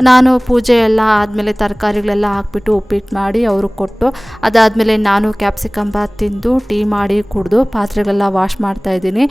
ನಾನು ಪೂಜೆ ಎಲ್ಲ ಆದಮೇಲೆ ತರಕಾರಿಗಳೆಲ್ಲ ಹಾಕ್ಬಿಟ್ಟು ಉಪ್ಪಿಟ್ಟು ಮಾಡಿ ಅವರು ಕೊಟ್ಟು, ಅದಾದಮೇಲೆ ನಾನು ಕ್ಯಾಪ್ಸಿಕಮ್ ಬಾತ್ ತಿಂದು ಟೀ ಮಾಡಿ ಕುಡಿದು ಪಾತ್ರೆಗಳೆಲ್ಲ ವಾಶ್ ಮಾಡ್ತಾ ಇದ್ದೀನಿ.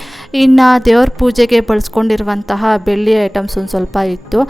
ಇನ್ನು ದೇವ್ರ ಪೂಜೆಗೆ ಬಳಸ್ಕೊಂಡಿರುವಂತಹ ಬೆಳ್ಳಿ ಐಟಮ್ಸ್ ಒಂದು ಸ್ವಲ್ಪ ಇತ್ತು.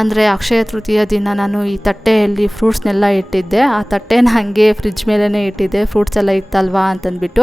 ಅಂದರೆ ಅಕ್ಷಯ ತೃತೀಯ ದಿನ ನಾನು ಈ ತಟ್ಟೆಯಲ್ಲಿ ಫ್ರೂಟ್ಸ್ನೆಲ್ಲ ಇಟ್ಟಿದ್ದೆ. ಆ ತಟ್ಟೆನ ಹಾಗೆ ಫ್ರಿಜ್ ಮೇಲೇ ಇಟ್ಟಿದ್ದೆ. ಫ್ರೂಟ್ಸ್ ಎಲ್ಲ ಇತ್ತಲ್ವಾ ಅಂತಂದ್ಬಿಟ್ಟು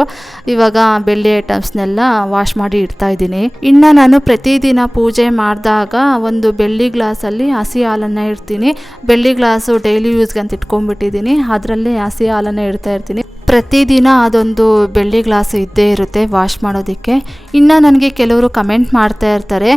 ಇವಾಗ ಬೆಳ್ಳಿ ಐಟಮ್ಸ್ನೆಲ್ಲ ವಾಶ್ ಮಾಡಿ ಇಡ್ತಾ ಇದ್ದೀನಿ. ಇನ್ನು ನಾನು ಪ್ರತಿದಿನ ಪೂಜೆ ಮಾಡಿದಾಗ ಒಂದು ಬೆಳ್ಳಿ ಗ್ಲಾಸಲ್ಲಿ ಹಸಿ ಹಾಲನ್ನು ಇಡ್ತೀನಿ. ಬೆಳ್ಳಿ ಗ್ಲಾಸು ಡೈಲಿ ಯೂಸ್ಗೆ ಅಂತ ಇಟ್ಕೊಂಡ್ಬಿಟ್ಟಿದ್ದೀನಿ. ಅದರಲ್ಲಿ ಹಸಿ ಹಾಲನ್ನು ಇಡ್ತಾ ಇರ್ತೀನಿ. ಪ್ರತಿದಿನ ಅದೊಂದು ಬೆಳ್ಳಿ ಗ್ಲಾಸ್ ಇದ್ದೇ ಇರುತ್ತೆ ವಾಶ್ ಮಾಡೋದಕ್ಕೆ. ಇನ್ನು ನನಗೆ ಕೆಲವರು ಕಮೆಂಟ್ ಮಾಡ್ತಾ ಇರ್ತಾರೆ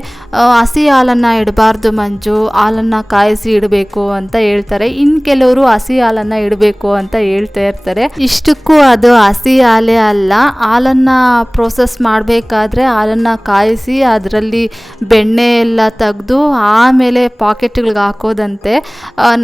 ಹಸಿ ಹಾಲನ್ನು ಇಡಬಾರ್ದು ಮಂಜು, ಹಾಲನ್ನು ಕಾಯಿಸಿ ಇಡಬೇಕು ಅಂತ ಹೇಳ್ತಾರೆ. ಇನ್ನು ಕೆಲವರು ಹಸಿ ಹಾಲನ್ನು ಇಡಬೇಕು ಅಂತ ಹೇಳ್ತಾ ಇರ್ತಾರೆ. ಇಷ್ಟಕ್ಕೂ ಅದು ಹಸಿ ಹಾಲೇ ಅಲ್ಲ, ಹಾಲನ್ನು ಪ್ರೋಸೆಸ್ ಮಾಡಬೇಕಾದ್ರೆ ಹಾಲನ್ನು ಕಾಯಿಸಿ ಅದರಲ್ಲಿ ಬೆಣ್ಣೆ ಎಲ್ಲ ತೆಗೆದು ಆಮೇಲೆ ಪಾಕೆಟ್ಗಳಿಗೆ ಹಾಕೋದಂತೆ.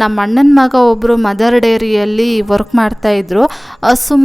ನಮ್ಮ ಅಣ್ಣನ ಮಗ ಒಬ್ಬರು ಮದರ್ ಡೈರಿಯಲ್ಲಿ ವರ್ಕ್ ಮಾಡ್ತಾಯಿದ್ರು ಸುಮಾರು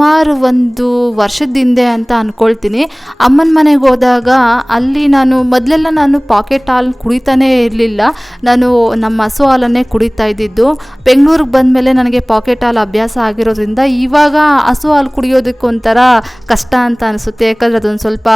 ಒಂದು ವರ್ಷದ ಹಿಂದೆ ಅಂತ ಅಂದ್ಕೊಳ್ತೀನಿ ಅಮ್ಮನ ಮನೆಗೆ ಹೋದಾಗ ಅಲ್ಲಿ ನಾನು ಮೊದಲೆಲ್ಲ ನಾನು ಪಾಕೆಟ್ ಹಾಲು ಕುಡಿತಾನೇ ಇರಲಿಲ್ಲ. ನಾನು ನಮ್ಮ ಹಸು ಹಾಲನ್ನೇ ಕುಡಿತಾ ಇದ್ದಿದ್ದು. ಬೆಂಗಳೂರಿಗೆ ಬಂದಮೇಲೆ ನನಗೆ ಪಾಕೆಟ್ ಹಾಲು ಅಭ್ಯಾಸ ಆಗಿರೋದ್ರಿಂದ ಇವಾಗ ಹಸು ಹಾಲು ಕುಡಿಯೋದಕ್ಕೆ ಒಂಥರ ಕಷ್ಟ ಅಂತ ಅನಿಸುತ್ತೆ. ಯಾಕಂದರೆ ಅದೊಂದು ಸ್ವಲ್ಪ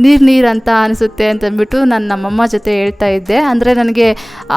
ನೀರು ನೀರು ಅಂತ ಅನಿಸುತ್ತೆ ಅಂತಂದ್ಬಿಟ್ಟು ನಾನು ನಮ್ಮಮ್ಮ ಜೊತೆ ಹೇಳ್ತಾ ಇದ್ದೆ. ಅಂದರೆ ನನಗೆ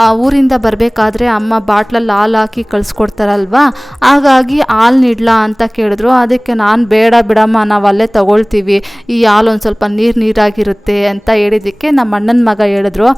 ಆ ಊರಿಂದ ಬರಬೇಕಾದ್ರೆ ಅಮ್ಮ ಬಾಟ್ಲಲ್ಲಿ ಹಾಲು ಹಾಕಿ ಕಳಿಸ್ಕೊಡ್ತಾರಲ್ವಾ? ಹಾಗಾಗಿ ಹಾಲು ನೀಡಲಾ ಅಂತ ಕೇಳಿದ್ರು. ಅದಕ್ಕೆ ನಾನು ಬೇಡ ಬಿಡಮ್ಮ, ನಾವು ಅಲ್ಲೇ ತಗೊಳ್ತೀವಿ. ಈ ಹಾಲು ಒಂದು ಸ್ವಲ್ಪ ನೀರು ನೀರಾಗಿರುತ್ತೆ ಅಂತ ಹೇಳಿದ್ದಕ್ಕೆ ನಮ್ಮ ಅಣ್ಣನ ಮಗ ಹೇಳಿದ್ರು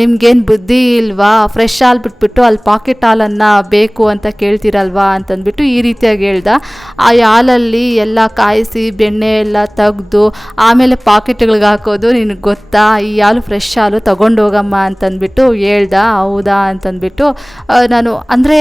ನಿಮ್ಗೇನು ಬುದ್ಧಿ ಇಲ್ವಾ? ಫ್ರೆಶ್ ಹಾಲು ಬಿಟ್ಬಿಟ್ಟು ಅಲ್ಲಿ ಪಾಕೆಟ್ ಹಾಲನ್ನು ಬೇಕು ಅಂತ ಕೇಳ್ತೀರಲ್ವಾ? ಅಂತಂದ್ಬಿಟ್ಟು ಈ ರೀತಿಯಾಗಿ ಹೇಳ್ದ. ಆ ಹಾಲಲ್ಲಿ ಎಲ್ಲ ಕಾಯಿಸಿ ಬೆಣ್ಣೆ ಎಲ್ಲ ತೆಗ್ದು ಆಮೇಲೆ ಪಾಕೆಟ್ಗಳಿಗೆ ಹಾಕೋದು ನಿನಗೆ ಗೊತ್ತಾ? ಈ ಹಾಲು ಫ್ರೆಶ್ ಹಾಲು ತಗೊಂಡು ಹೋಗಮ್ಮ ಅಂತಂದ್ಬಿಟ್ಟು ಹೇಳ್ದ. ಹೌದಾ ಅಂತಂದ್ಬಿಟ್ಟು ನಾನು, ಅಂದರೆ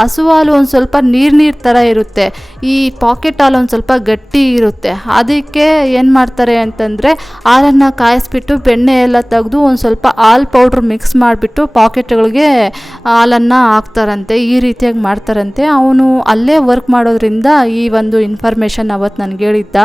ಹಸು ಹಾಲು ಒಂದು ಸ್ವಲ್ಪ ನೀರು ನೀರು ಥರ ಇರುತ್ತೆ. ಈ ಪಾಕೆಟ್ ಹಾಲು ಒಂದು ಸ್ವಲ್ಪ ಗಟ್ಟಿ ಇರುತ್ತೆ. ಅದಕ್ಕೆ ಏನು ಮಾಡ್ತಾರೆ ಅಂತಂದರೆ ಹಾಲನ್ನು ಕಾಯಿಸ್ಬಿಟ್ಟು ಬೆಣ್ಣೆ ಎಲ್ಲ ತೆಗೆದು ಒಂದು ಸ್ವಲ್ಪ ಹಾಲು ಪೌಡ್ರ್ ಮಿಕ್ಸ್ ಮಾಡಿಬಿಟ್ಟು ಪಾಕೆಟ್ಗಳಿಗೆ ಹಾಲನ್ನು ಹಾಕ್ತಾರಂತೆ, ಈ ರೀತಿಯಾಗಿ ಮಾಡ್ತಾರಂತೆ. ಅವನು ಅಲ್ಲೇ ವರ್ಕ್ ಮಾಡೋದ್ರಿಂದ ಈ ಒಂದು ಇನ್ಫಾರ್ಮೇಷನ್ ಅವತ್ತು ನನಗೆ ಹೇಳಿದ್ದ.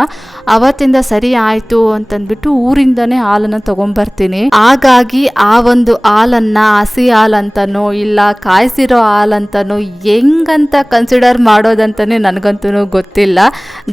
ಅವತ್ತಿಂದ ಸರಿ ಆಯಿತು ಅಂತಂದ್ಬಿಟ್ಟು ಊರಿಂದನೇ ಹಾಲನ್ನು ತೊಗೊಂಬರ್ತೀನಿ. ಹಾಗಾಗಿ ಆ ಒಂದು ಹಾಲನ್ನು, ಹಸಿ ಹಾಲಂತನೋ ಇಲ್ಲ ಕಾಯಿಸಿರೋ ಹಾಲಂತನೋ ಹೆಂಗಂತ ಕನ್ಸಿಡರ್ ಮಾಡೋದಂತಲೇ ನನಗಂತೂ ಗೊತ್ತಿಲ್ಲ.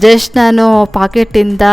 ಜಸ್ಟ್ ನಾನು ಪಾಕೆಟಿಂದ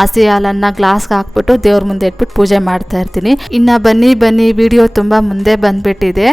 ಹಸಿ ಹಾಲನ್ನು ಗ್ಲಾಸ್ಗೆ ಹಾಕ್ಬಿಟ್ಟು ದೇವ್ರ ಮುಂದೆ ಇಟ್ಬಿಟ್ಟು ಪೂಜೆ ಮಾಡ್ತಾ ಇರ್ತೀನಿ. ಇನ್ನು ಬನ್ನಿ ಬನ್ನಿ, ವಿಡಿಯೋ ತುಂಬ ಮುಂದೆ ಬಂದುಬಿಟ್ಟಿದೆ.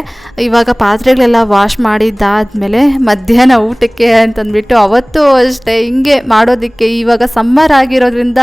ಇವಾಗ ಪಾತ್ರೆಗಳೆಲ್ಲ ವಾಶ್ ಮಾಡಿದ್ದಾದಮೇಲೆ ಮಧ್ಯಾಹ್ನ ಊಟಕ್ಕೆ ಅಂತಂದ್ಬಿಟ್ಟು ಅವತ್ತು ಅಷ್ಟೇ ಹಿಂಗೆ ಮಾಡೋದಕ್ಕೆ ಇವಾಗ ಸಮ್ಮರ್ ಆಗಿರೋದ್ರಿಂದ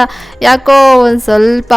ಯಾಕೋ ಒಂದು ಸ್ವಲ್ಪ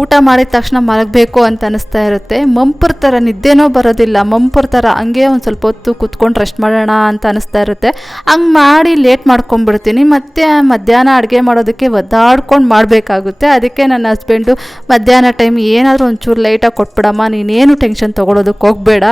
ಊಟ ಮಾಡಿದ ತಕ್ಷಣ ಮಲಗಬೇಕು ಅಂತ ಅನಿಸ್ತಾ ಇರುತ್ತೆ. ಮಂಪುರ್ ಥರ ನಿದ್ದೆನೂ ಬರೋದಿಲ್ಲ. ಮಂಪುರ್ ಥರ ಹಂಗೆ ಒಂದು ಸ್ವಲ್ಪ ಹೊತ್ತು ಕೂತ್ಕೊಂಡು ರೆಸ್ಟ್ ಮಾಡೋಣ ಅಂತ ಅನಿಸ್ತಾ ಇರುತ್ತೆ. ಹಂಗೆ ಮಾಡಿ ಲೇಟ್ ಮಾಡ್ಕೊಂಡ್ಬಿಡ್ತೀನಿ. ಮತ್ತು ಮಧ್ಯಾಹ್ನ ಅಡುಗೆ ಮಾಡೋದಕ್ಕೆ ಒದ್ದಾಡ್ಕೊಂಡು ಮಾಡಬೇಕಾಗುತ್ತೆ. ಅದಕ್ಕೆ ನನ್ನ ಹಸ್ಬೆಂಡು, ಮಧ್ಯಾಹ್ನ ಟೈಮ್ ಏನಾದರೂ ಒಂಚೂರು ಲೈಟಾಗಿ ಕೊಟ್ಬಿಡಮ್ಮ, ನೀನೇನು ಟೆನ್ಷನ್ ತೊಗೊಳೋದಕ್ಕೆ ಹೋಗಬೇಡ.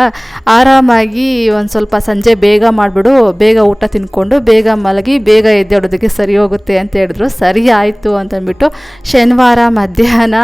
ಆರಾಮಾಗಿ ಒಂದು ಸ್ವಲ್ಪ ಸಂಜೆ ಬೇಗ ಮಾಡಿಬಿಡು. ಬೇಗ ಊಟ ತಿನ್ಕೊಂಡು, ಬೇಗ ಮಲಗಿ, ಬೇಗ ಎದ್ದೇಳೋದಕ್ಕೆ ಸರಿ ಹೋಗುತ್ತೆ ಅಂತ ಹೇಳಿದ್ರು. ಸರಿ ಆಯಿತು ಅಂತಂದ್ಬಿಟ್ಟು ಶನಿವಾರ ಮಧ್ಯಾಹ್ನ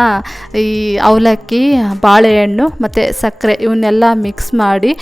ಈ ಅವಲಕ್ಕಿ, ಬಾಳೆಹಣ್ಣು ಮತ್ತು ಸಕ್ಕರೆ ಇವನ್ನೆಲ್ಲ ಮಿಕ್ಸ್ ಮಾಡಿ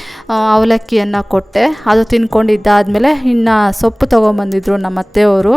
ಅವಲಕ್ಕಿಯನ್ನು ಕೊಟ್ಟೆ. ಅದು ತಿನ್ಕೊಂಡಿದ್ದಾದ್ಮೇಲೆ ಇನ್ನು ಸೊಪ್ಪು ತೊಗೊಂಬಂದಿದ್ರು ನಮ್ಮ ಅತ್ತೆಯವರು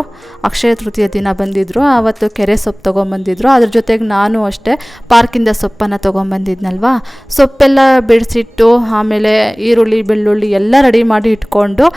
ಅಕ್ಷಯ ತೃತೀಯ ದಿನ ಬಂದಿದ್ದರು ಆವತ್ತು ಕೆರೆ ಸೊಪ್ಪು ತೊಗೊಂಬಂದಿದ್ರು. ಅದ್ರ ಜೊತೆಗೆ ನಾನು ಅಷ್ಟೇ ಪಾರ್ಕಿಂದ ಸೊಪ್ಪನ್ನು ತೊಗೊಂಬಂದಿದ್ನಲ್ವಾ? ಸೊಪ್ಪೆಲ್ಲ ಬಿಡಿಸಿಟ್ಟು ಆಮೇಲೆ ಈರುಳ್ಳಿ, ಬೆಳ್ಳುಳ್ಳಿ ಎಲ್ಲ ರೆಡಿ ಮಾಡಿ ಇಟ್ಕೊಂಡು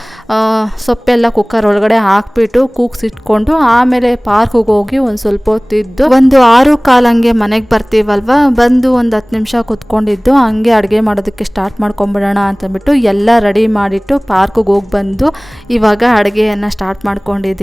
ಸೊಪ್ಪೆಲ್ಲ ಕುಕ್ಕರ್ ಒಳಗಡೆ ಹಾಕ್ಬಿಟ್ಟು ಕೂಗ್ಸಿಟ್ಕೊಂಡು ಆಮೇಲೆ ಪಾರ್ಕಿಗೆ ಹೋಗಿ ಒಂದು ಸ್ವಲ್ಪ ಹೊತ್ತಿದ್ದು ಒಂದು ಆರು ಕಾಲ ಹಂಗೆ ಮನೆಗೆ ಬರ್ತೀವಲ್ವ? ಬಂದು ಒಂದು ಹತ್ತು ನಿಮಿಷ ಕುತ್ಕೊಂಡಿದ್ದು, ಹಂಗೆ ಅಡುಗೆ ಮಾಡೋದಕ್ಕೆ ಸ್ಟಾರ್ಟ್ ಮಾಡ್ಕೊಂಬಿಡೋಣ ಅಂತಂದ್ಬಿಟ್ಟು ಎಲ್ಲ ರೆಡಿ ಮಾಡಿಟ್ಟು ಪಾರ್ಕಿಗೆ ಹೋಗಿ ಬಂದು ಇವಾಗ ಅಡುಗೆಯನ್ನು ಸ್ಟಾರ್ಟ್ ಮಾಡ್ಕೊಂಡಿದ್ದೀನಿ.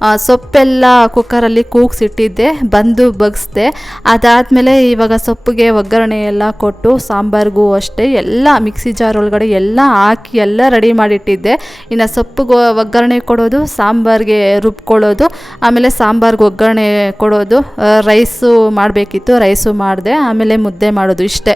ಆ, ಸೊಪ್ಪೆಲ್ಲ ಕುಕ್ಕರಲ್ಲಿ ಕೂಗ್ಸಿಟ್ಟಿದ್ದೆ ಬಂದು ಬಗ್ಸ್ದೆ. ಅದಾದಮೇಲೆ ಇವಾಗ ಸೊಪ್ಪಿಗೆ ಒಗ್ಗರಣೆ ಎಲ್ಲ ಕೊಟ್ಟು ಸಾಂಬಾರ್ಗೂ ಅಷ್ಟೇ ಎಲ್ಲ ಮಿಕ್ಸಿ ಜಾರ್ ಒಳಗಡೆ ಎಲ್ಲ ಹಾಕಿ ಎಲ್ಲ ರೆಡಿ ಮಾಡಿಟ್ಟಿದ್ದೆ. ಇನ್ನು ಸೊಪ್ಪಿಗೆ ಒಗ್ಗರಣೆ ಕೊಡೋದು ಸಾಂಬಾರ್ಗೆ ರುಬ್ಕೊಳ್ಳೋದು ಆಮೇಲೆ ಸಾಂಬಾರ್ಗೆ ಒಗ್ಗರಣೆ ಕೊಡೋದು ರೈಸು ಮಾಡಬೇಕಿತ್ತು ರೈಸು ಮಾಡಿದೆ ಆಮೇಲೆ ಮುದ್ದೆ ಮಾಡೋದು ಇಷ್ಟೇ.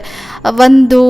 ಒಂದು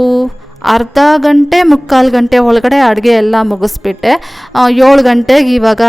ಅರ್ಧ ಗಂಟೆ, ಮುಕ್ಕಾಲು ಗಂಟೆ ಒಳಗಡೆ ಅಡುಗೆ ಎಲ್ಲ ಮುಗಿಸ್ಬಿಟ್ಟೆ. ಏಳು ಗಂಟೆಗೆ ಇವಾಗ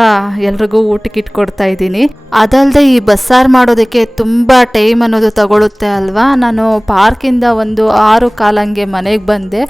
ಎಲ್ರಿಗೂ ಊಟಕ್ಕೆ ಇಟ್ಕೊಡ್ತಾ ಇದ್ದೀನಿ. ಅದಲ್ಲದೆ ಈ ಬಸ್ಸಾರು ಮಾಡೋದಕ್ಕೆ ತುಂಬ ಟೈಮ್ ಅನ್ನೋದು ತಗೊಳುತ್ತೆ ಅಲ್ವಾ? ನಾನು ಪಾರ್ಕಿಂದ ಒಂದು ಆರು ಕಾಲಂಗೆ ಮನೆಗೆ ಬಂದೆ.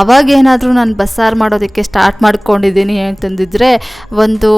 ಅವಾಗೇನಾದರೂ ನಾನು ಬಸ್ಸಾರು ಮಾಡೋದಕ್ಕೆ ಸ್ಟಾರ್ಟ್ ಮಾಡ್ಕೊಂಡಿದ್ದೀನಿ ಅಂತಂದಿದ್ರೆ ಒಂದು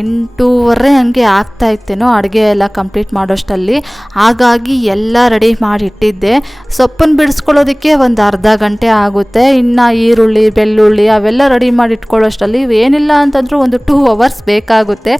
ಎಂಟೂವರೆ ಹಂಗೆ ಆಗ್ತಾ ಇತ್ತೇನೋ ಅಡುಗೆ ಎಲ್ಲ ಕಂಪ್ಲೀಟ್ ಮಾಡೋಷ್ಟಲ್ಲಿ. ಹಾಗಾಗಿ ಎಲ್ಲ ರೆಡಿ ಮಾಡಿ ಇಟ್ಟಿದ್ದೆ ಸೊಪ್ಪನ್ನು ಬಿಡಿಸ್ಕೊಳ್ಳೋದಕ್ಕೆ ಒಂದು ಅರ್ಧ ಗಂಟೆ ಆಗುತ್ತೆ. ಇನ್ನು ಈರುಳ್ಳಿ, ಬೆಳ್ಳುಳ್ಳಿ ಅವೆಲ್ಲ ರೆಡಿ ಮಾಡಿ ಇಟ್ಕೊಳ್ಳೋಷ್ಟರಲ್ಲಿ ಏನಿಲ್ಲ ಅಂತಂದರೂ ಒಂದು ಟೂ ಅವರ್ಸ್ ಬೇಕಾಗುತ್ತೆ.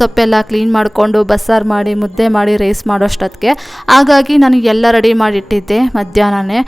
ಸೊಪ್ಪೆಲ್ಲ ಕ್ಲೀನ್ ಮಾಡಿಕೊಂಡು ಬಸ್ಸಾರು ಮಾಡಿ, ಮುದ್ದೆ ಮಾಡಿ ರೈಸ್ ಮಾಡೋಷ್ಟೊತ್ತಿಗೆ ಹಾಗಾಗಿ ನಾನು ಎಲ್ಲ ರೆಡಿ ಮಾಡಿಟ್ಟಿದ್ದೆ ಮಧ್ಯಾಹ್ನನೇ.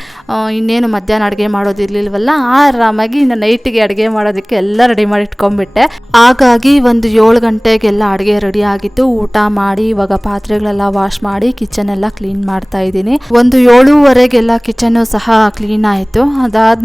ಇನ್ನೇನು ಮಧ್ಯಾಹ್ನ ಅಡುಗೆ ಮಾಡೋದಿರ್ಲಿಲ್ವಲ್ಲ, ಆರಾಮಾಗಿ ಇನ್ನು ನೈಟಿಗೆ ಅಡುಗೆ ಮಾಡೋದಕ್ಕೆ ಎಲ್ಲ ರೆಡಿ ಮಾಡಿ ಇಟ್ಕೊಂಡ್ಬಿಟ್ಟೆ ಹಾಗಾಗಿ ಒಂದು ಏಳು ಗಂಟೆಗೆಲ್ಲ ಅಡುಗೆ ರೆಡಿ ಆಗಿತ್ತು. ಊಟ ಮಾಡಿ, ಇವಾಗ ಪಾತ್ರೆಗಳೆಲ್ಲ ವಾಶ್ ಮಾಡಿ ಕಿಚನ್ ಎಲ್ಲ ಕ್ಲೀನ್ ಮಾಡ್ತಾ ಇದ್ದೀನಿ. ಒಂದು ಏಳುವರೆಗೆಲ್ಲ ಕಿಚನ್ನು ಸಹ ಕ್ಲೀನ್ ಆಯಿತು.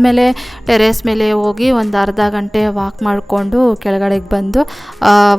ಅದಾದಮೇಲೆ ಟೆರೇಸ್ ಮೇಲೆ ಹೋಗಿ ಒಂದು ಅರ್ಧ ಗಂಟೆ ವಾಕ್ ಮಾಡಿಕೊಂಡು ಕೆಳಗಡೆಗೆ ಬಂದು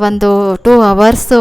ಒಂದು ಟೂ ಅವರ್ಸು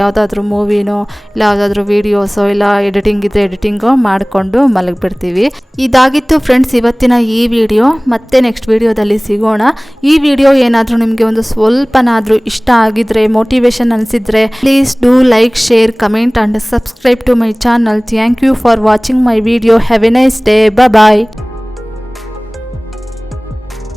ಯಾವುದಾದ್ರೂ ಮೂವಿನೋ, ಇಲ್ಲ ಯಾವುದಾದ್ರೂ ವೀಡಿಯೋಸೋ ಇಲ್ಲ ಎಡಿಟಿಂಗ್ ಇದ್ದರೆ ಎಡಿಟಿಂಗೋ ಮಾಡಿಕೊಂಡು ಮಲಗಿಬಿಡ್ತೀವಿ. ಇದಾಗಿತ್ತು ಫ್ರೆಂಡ್ಸ್ ಇವತ್ತಿನ ಈ ವಿಡಿಯೋ ಮತ್ತೆ ನೆಕ್ಸ್ಟ್ ವಿಡಿಯೋದಲ್ಲಿ ಸಿಗೋಣ. ಈ ವಿಡಿಯೋ ಏನಾದರೂ ನಿಮಗೆ ಒಂದು ಸ್ವಲ್ಪನಾದರೂ ಇಷ್ಟ ಆಗಿದ್ರೆ ಮೋಟಿವೇಶನ್ ಅನಿಸಿದ್ರೆ please do like share comment and subscribe to my channel thank you for watching my video have a nice day bye